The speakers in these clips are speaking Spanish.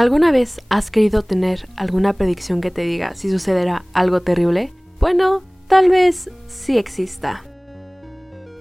¿Alguna vez has querido tener alguna predicción que te diga si sucederá algo terrible? Bueno, tal vez sí exista.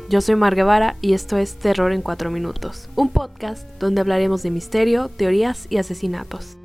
Yo soy Mar Guevara y esto es Terror en 4 Minutos, un podcast donde hablaremos de misterio, teorías y asesinatos.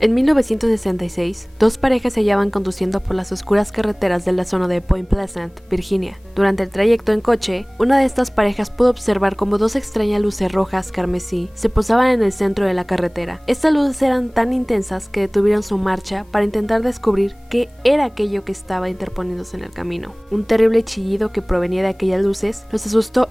En 1966, dos parejas se hallaban conduciendo por las oscuras carreteras de la zona de Point Pleasant, Virginia. Durante el trayecto en coche, una de estas parejas pudo observar como dos extrañas luces rojas carmesí se posaban en el centro de la carretera. Estas luces eran tan intensas que detuvieron su marcha para intentar descubrir qué era aquello que estaba interponiéndose en el camino. Un terrible chillido que provenía de aquellas luces los asustó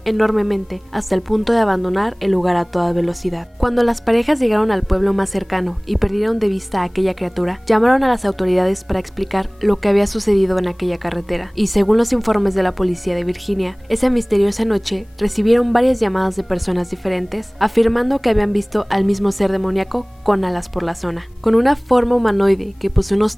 enormemente hasta el punto de abandonar el lugar a toda velocidad. Cuando las parejas llegaron al pueblo más cercano y perdieron de vista a aquella criatura, llamaron a las autoridades para explicar lo que había sucedido en aquella carretera. Y según los informes de la policía de Virginia, esa misteriosa noche recibieron varias llamadas de personas diferentes afirmando que habían visto al mismo ser demoníaco con alas por la zona. Con una forma humanoide que posee unos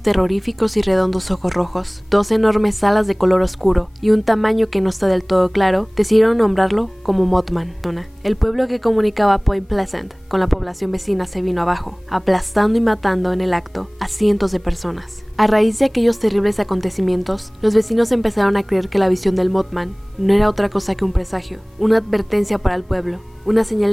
terroríficos y redondos ojos rojos, dos enormes alas de color oscuro y un tamaño que no está del todo claro, decidieron nombrarlo como Mothman. El pueblo que comunicaba Point Pleasant con la población vecina se vino abajo, aplastando y matando en el acto a cientos de personas. A raíz de aquellos terribles acontecimientos, los vecinos empezaron a creer que la visión del Mothman no era otra cosa que un presagio, una advertencia para el pueblo, una señal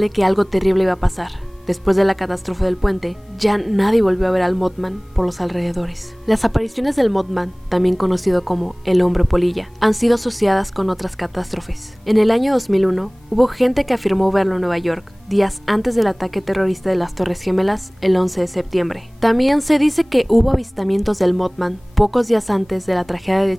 de que algo terrible iba a pasar. Después de la catástrofe del puente, ya nadie volvió a ver al Mothman por los alrededores. Las apariciones del Mothman, también conocido como el hombre polilla, han sido asociadas con otras catástrofes. En el año 2001, hubo gente que afirmó verlo en Nueva York, días antes del ataque terrorista de las Torres Gemelas el 11 de septiembre. También se dice que hubo avistamientos del Mothman pocos días antes de la tragedia de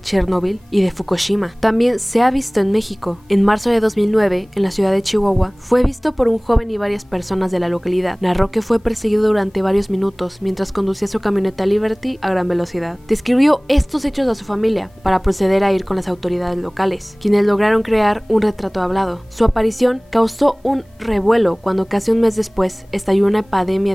Chernobyl y de Fukushima. También se ha visto en México. En marzo de 2009, en la ciudad de Chihuahua, fue visto por un joven y varias personas de la localidad. Narró que fue perseguido durante varios minutos mientras conducía su camioneta Liberty a gran velocidad. Describió estos hechos a su familia para proceder a ir con las autoridades locales, quienes lograron crear un retrato hablado. Su aparición causó un revuelo cuando casi un mes después estalló una epidemia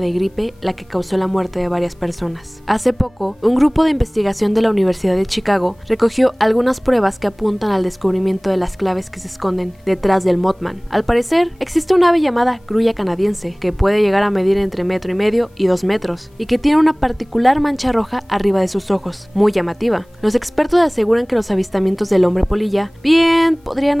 de gripe la que causó la muerte de varias personas. Hace poco, un grupo de investigación de la Universidad de Chicago recogió algunas pruebas que apuntan al descubrimiento de las claves que se esconden detrás del Mothman. Al parecer, existe un ave llamada grulla canadiense que puede llegar a medir entre metro y medio y dos metros y que tiene una particular mancha roja arriba de sus ojos, muy llamativa. Los expertos aseguran que los avistamientos del hombre polilla bien podrían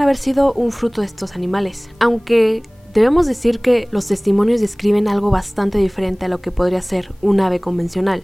haber sido un fruto de estos animales, aunque Debemos decir que los testimonios describen algo bastante diferente a lo que podría ser un ave convencional.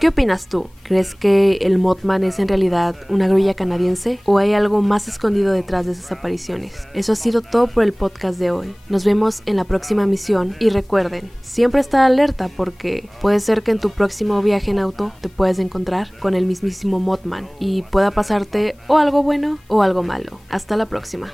¿Qué opinas tú? ¿Crees que el Mothman es en realidad una grulla canadiense o hay algo más escondido detrás de esas apariciones? Eso ha sido todo por el podcast de hoy. Nos vemos en la próxima misión y recuerden, siempre estar alerta porque puede ser que en tu próximo viaje en auto te puedas encontrar con el mismísimo Mothman y pueda pasarte o algo bueno o algo malo. Hasta la próxima.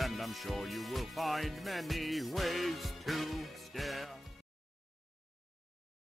And I'm sure you will find many ways to scare.